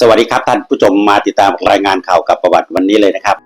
สวัสดีครับท่านผู้ชมมาติดตามรายงานข่าวกับประวัติวันนี้เลยนะครับ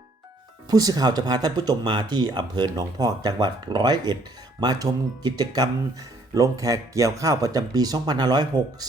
ผู้สื่อข่าวจะพาท่านผู้ชมมาที่อำเภอหนองพอกจังหวัดร้อยเอ็ดมาชมกิจกรรม ลงแขกเกี่ยวข้าวประจำปี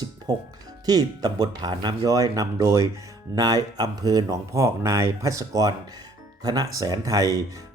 2566 ที่ตำบลผาน้ำย้อยนำโดย นายอำเภอหนองพอกนายพัศกร ธนแสนไทย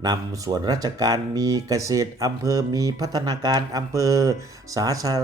นำส่วนราชการมีเกษตรอำเภอมีพัฒนาการอำเภอสาธา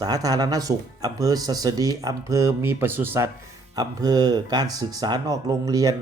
สาธารณสุขอำเภอสัสดีอำเภอมีปศุสัตว์ อำเภอการศึกษานอกโรงเรียน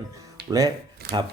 และครับ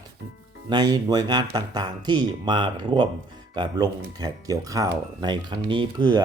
ในหน่วยงานต่างๆที่มาร่วมกับลงแขกเกี่ยวข้าวในครั้งนี้เพื่อ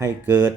ให้เกิด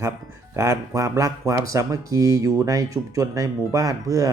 ครับการความรักความสามัคคีอยู่ในชุมชนในหมู่บ้านเพื่อ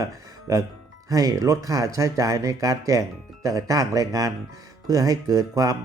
อให้ลดค่าใช้จ่ายในการแจ้งจ้างแรงงาน เพื่อให้เกิดความ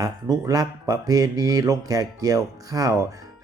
อนุรักษ์ประเพณีลงแขกเกี่ยวข้าว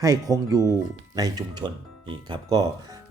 ให้คงอยู่ในชุมชน นี่ครับก็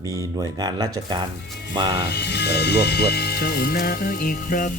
มีหน่วยงานราชการมาร่วมด้วยเจ้านาอีกครับ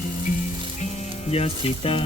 ยาสิตา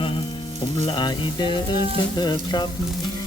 ผมหลายเด้อครับ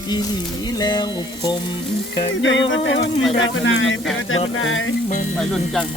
อีหลีแล้วผมก็ยอมรับว่าผมมัน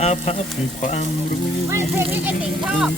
อาภัพความรู้ไม่เพลงนี้ไอ้ติ่งชอบ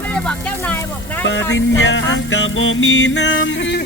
ไม่ได้บอกเจ้านายบอกนะปริญญากะบ่มีน้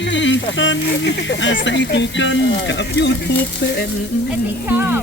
ำพันอาศัยกูเกิลกับยูทูบเป็นไอ้ติ่งชอบ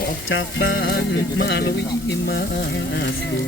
ออกจากบ้านมาลุยมาสู่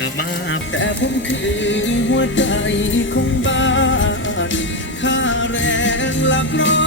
กมาแต่ผมคือหัวใจของบ้านค่าแรงหลักร้อ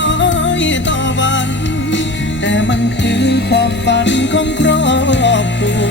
ยต่อวัน แต่มันคือความฝันของครอบครัว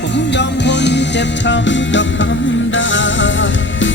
ผมยอมทนเจ็บช้ำกับคำด่า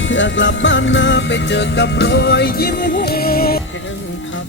เพื่อกลับบ้านนาไปเจอกับรอยยิ้มหัวแห้งคับ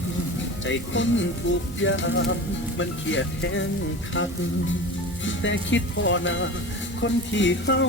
ใจคนถูกยาม มันเครียดแห้งคัก แต่คิดพอนาคนที่เขา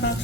พัก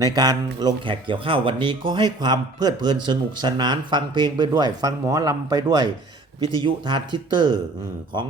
ในการลงแขกเกี่ยวข้าววันนี้ก็ให้ความเพลิดเพลินสนุกสนานฟังเพลงไปด้วย ฟังหมอลำไปด้วย วิทยุทานทิตเตอร์ของ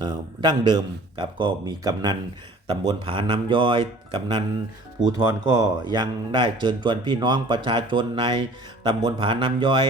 ออดั้งเดิมครับก็มีกำนันตำบลผาน้ำย้อย กำนันภูทรก็ยังได้เชิญชวนพี่น้องประชาชนในตำบลผาน้ำย้อย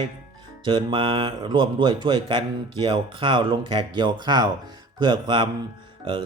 เชิญมาร่วมด้วยช่วยกันเกี่ยวข้าวลงแขกเกี่ยวข้าว เพื่อความ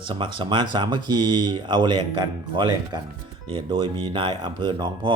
สมัครสมานสามัคคีเอาแรงกันขอแรงกันเนี่ยโดยมีนายอำเภอหนองพ่อ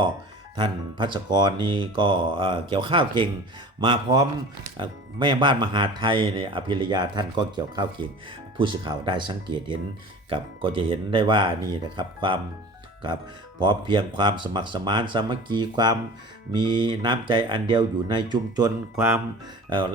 ท่านพัชกรนี่ก็เกี่ยวข้าวเก่ง มาพร้อมแม่บ้านมหาไทยเนี่ยอภิรยาท่านก็เกี่ยวข้าวเก่ง ผู้สื่อข่าวได้สังเกตเห็นกับก็จะเห็นได้ว่านี่นะครับความ กับพร้อมเพียงความสมัครสมานสามัคคีความมีน้ำใจอันเดียวอยู่ในชุมชนความ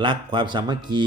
รักความสามัคคี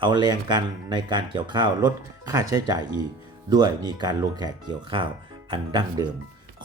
เอาแรงกันในการเกี่ยวข้าวลดค่าใช้จ่ายอีก ด้วยนี่การลงแขกเกี่ยวข้าวอันดั้งเดิม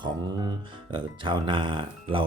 ของออชาวนาเรา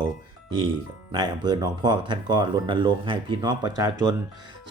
ที่นายอำเภอหนองพอกท่านก็รณรงค์ให้พี่น้องประชาชน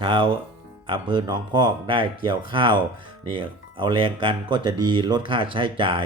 ชาวอำเภอหนองพอกได้เกี่ยวข้าวนี่เอาแรงกันก็จะดีลดค่าใช้จ่าย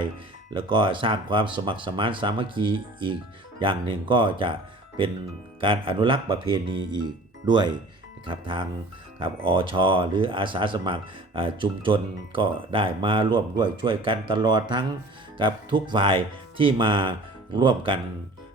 แล้วก็สร้างความสมัครสมานสามัคคีอีกอย่างหนึ่งก็จะเป็นการอนุรักษ์ประเพณีอีกด้วยนะครับทางครับอชหรืออาสาสมัครชุมชนก็ได้มาร่วมด้วยช่วยกันตลอดทั้งกับทุกฝ่ายที่มาร่วมกัน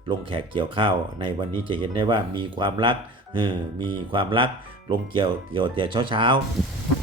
ลงแขกเกี่ยวข้าวในวันนี้จะเห็นได้ว่ามีความรัก เออมีความรักลงเกี่ยวเกี่ยวแต่เช้าเช้า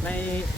ใน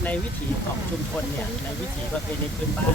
ในวิถีของชุมชนเนี่ยในวิถีประเพณีพื้นบ้าน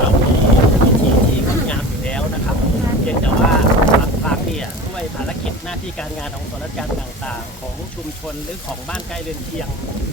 เรามีวิถีที่งดงามอยู่แล้วนะครับเพียงแต่ว่าบางครั้งเนี่ยด้วยภารกิจหน้าที่การงานของส่วนราชการต่างๆ ของชุมชนหรือของบ้านใกล้เรือนเคียง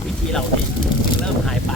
วิธีเหล่านี้เริ่มหายไป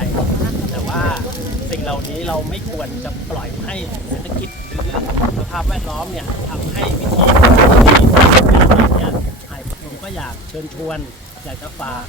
แต่ว่าสิ่งเหล่านี้เราไม่ควรจะปล่อยให้เศรษฐกิจหรือสภาพแวดล้อมเนี่ยทำให้วิถี ชิญชวน อยากจะฝาก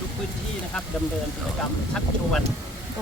ทุกพื้นที่นะครับดำเนินกิจกรรมชักชวน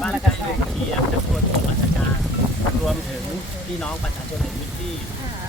บ้านใกล้เรือนเคียงชักชวนของราชการรวมถึงพี่น้องประชาชนในพื้นที่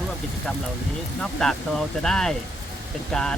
ร่วมกิจกรรมเหล่านี้ นอกจากเราจะได้เป็นการ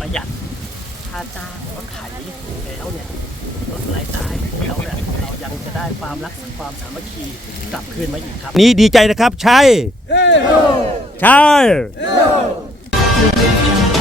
ประหยัดค่าจ้างรถไถแล้วเนี่ยลดรายจ่ายแล้วเนี่ยเรายังจะได้ความรักความสามัคคีกลับคืนมาอีกครับ นี้ดีใจนะครับ ใช่ ใช่เ